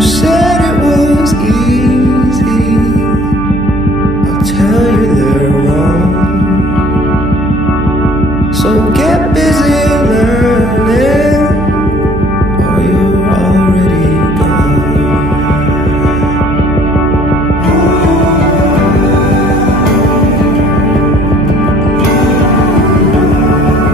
said it was easy.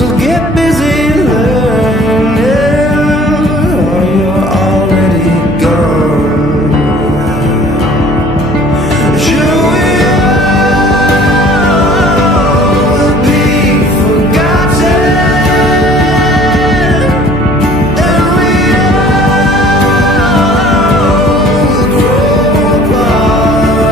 So get busy.